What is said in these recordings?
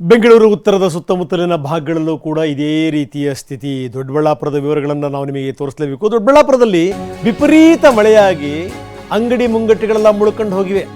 ಬೆಂಗಳೂರು ಉತ್ತರದ ಸುತ್ತಮುತ್ತಲಿನ ಭಾಗಗಳಲ್ಲೂ ಕೂಡ ಇದೇ ರೀತಿಯ ಸ್ಥಿತಿ. ದೊಡ್ಡಬಳ್ಳಾಪುರದ ವಿವರಗಳನ್ನು ನಾವು ನಿಮಗೆ ತೋರಿಸಲೇಬೇಕು. ದೊಡ್ಡಬಳ್ಳಾಪುರದಲ್ಲಿ ವಿಪರೀತ ಮಳೆಯಾಗಿ ಅಂಗಡಿ ಮುಂಗಟ್ಟುಗಳೆಲ್ಲ ಮುಳ್ಕೊಂಡು ಹೋಗಿವೆ.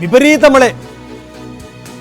ವಿಪರೀತ ಮಳೆ.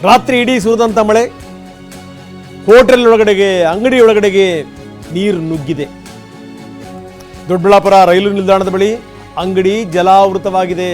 ರಾತ್ರಿ ಇಡೀ ಸುರಿದಂಥ ಮಳೆ. ಹೋಟೆಲ್ ಒಳಗಡೆಗೆ ಅಂಗಡಿ ಒಳಗಡೆಗೆ ನೀರು ನುಗ್ಗಿದೆ. ದೊಡ್ಡಬಳ್ಳಾಪುರ ರೈಲು ನಿಲ್ದಾಣದ ಬಳಿ ಅಂಗಡಿ ಜಲಾವೃತವಾಗಿದೆ.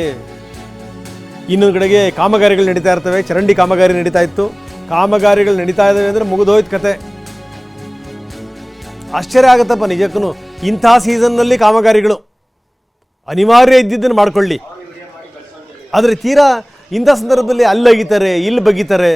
ಇನ್ನೊಂದು ಕಡೆಗೆ ಕಾಮಗಾರಿಗಳು ನಡೀತಾ ಇರ್ತವೆ. ಚರಂಡಿ ಕಾಮಗಾರಿ ನಡೀತಾ ಇತ್ತು. ಕಾಮಗಾರಿಗಳು ನಡೀತಾ ಇದ್ದಾವೆ ಅಂದರೆ ಮುಗಿದೋಯ್ತು ಕತೆ. ಆಶ್ಚರ್ಯ ಆಗತ್ತಪ್ಪ ನಿಜಕ್ಕೂ ಇಂಥ ಸೀಸನ್ನಲ್ಲಿ ಕಾಮಗಾರಿಗಳು. ಅನಿವಾರ್ಯ ಇದ್ದಿದ್ದನ್ನು ಮಾಡ್ಕೊಳ್ಳಿ. ಆದರೆ ತೀರಾ ಇಂಥ ಸಂದರ್ಭದಲ್ಲಿ ಅಲ್ಲಿ ಅಗಿತಾರೆ ಇಲ್ಲಿ ಬಗಿತಾರೆ.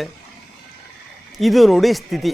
ಇದು ನೋಡಿ ಸ್ಥಿತಿ.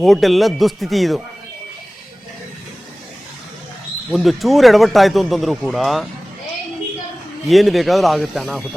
ಹೋಟೆಲ್ನ ದುಸ್ಥಿತಿ ಇದು. ಒಂದು ಚೂರು ಎಡವಟ್ಟಾಯಿತು ಅಂತಂದರೂ ಕೂಡ ಏನು ಬೇಕಾದರೂ ಆಗುತ್ತೆ ಅನಾಹುತ.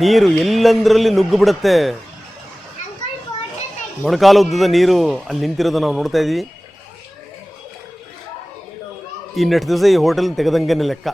ನೀರು ಎಲ್ಲಂದ್ರಲ್ಲಿ ನುಗ್ಗು ಬಿಡುತ್ತೆ ಮೊಣಕಾಲು ಉದ್ದದ ನೀರು ಅಲ್ಲಿ ನಿಂತಿರೋದು ನಾವು ನೋಡ್ತಾ ಇದ್ದೀವಿ ಇನ್ನೆಷ್ಟು ದಿವಸ ಈ ಹೋಟೆಲ್ ತೆಗೆದಂಗೆನೆ ಲೆಕ್ಕ.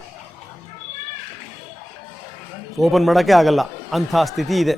ಓಪನ್ ಮಾಡೋಕ್ಕೆ ಆಗಲ್ಲ. ಅಂಥ ಸ್ಥಿತಿ ಇದೆ.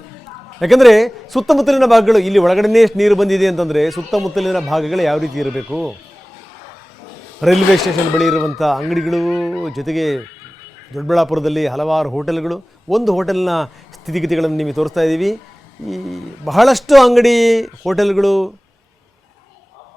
ಯಾಕಂದರೆ ಸುತ್ತಮುತ್ತಲಿನ ಭಾಗಗಳು ಇಲ್ಲಿ ಒಳಗಡೆನೇ ಎಷ್ಟು ನೀರು ಬಂದಿದೆ ಅಂತಂದರೆ ಸುತ್ತಮುತ್ತಲಿನ ಭಾಗಗಳು ಯಾವ ರೀತಿ ಇರಬೇಕು? ರೈಲ್ವೆ ಸ್ಟೇಷನ್ ಬಳಿ ಇರುವಂಥ ಅಂಗಡಿಗಳು ಜೊತೆಗೆ ದೊಡ್ಡಬಳ್ಳಾಪುರದಲ್ಲಿ ಹಲವಾರು ಹೋಟೆಲ್ಗಳು, ಒಂದು ಹೋಟೆಲ್ನ ಸ್ಥಿತಿಗತಿಗಳನ್ನು ನಿಮಗೆ ತೋರಿಸ್ತಾ ಇದ್ದೀವಿ. ಈ ಬಹಳಷ್ಟು ಅಂಗಡಿ ಹೋಟೆಲ್ಗಳು,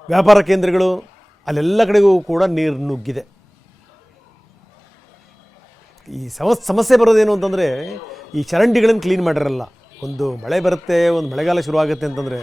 ವ್ಯಾಪಾರ ಕೇಂದ್ರಗಳು, ಅಲ್ಲೆಲ್ಲ ಕಡೆಗೂ ಕೂಡ ನೀರು ನುಗ್ಗಿದೆ. ಈ ಸಮಸ್, ಸಮಸ್ಯೆ ಬರೋದೇನು ಅಂತಂದರೆ, ಈ ಚರಂಡಿಗಳನ್ನು ಕ್ಲೀನ್ ಮಾಡಿರಲ್ಲ. ಒಂದು ಮಳೆ ಬರುತ್ತೆ, ಒಂದು ಮಳೆಗಾಲ ಶುರುವಾಗುತ್ತೆ ಅಂತಂದರೆ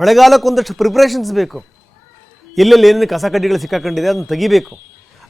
ಮಳೆಗಾಲಕ್ಕೆ ಒಂದಷ್ಟು ಪ್ರಿಪ್ರೇಷನ್ಸ್ ಬೇಕು. ಎಲ್ಲೆಲ್ಲಿ ಏನೇನು ಕಸ ಕಡ್ಡಿಗಳು ಸಿಕ್ಕಾಕೊಂಡಿದೆ ಅದನ್ನು ತೆಗಿಬೇಕು.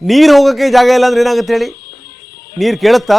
ನೀರು ಹೋಗೋಕ್ಕೆ ಜಾಗ ಇಲ್ಲ ಅಂದ್ರೆ ಏನಾಗುತ್ತೆ ಹೇಳಿ? ನೀರು ಕೇಳುತ್ತಾ?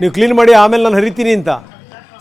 ನೀವು ಕ್ಲೀನ್ ಮಾಡಿ ಆಮೇಲೆ ನಾನು ಹರಿತೀನಿ ಅಂತ.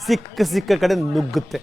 ಸಿಕ್ಕ ಸಿಕ್ಕ ಕಡೆ ನುಗ್ಗುತ್ತೆ.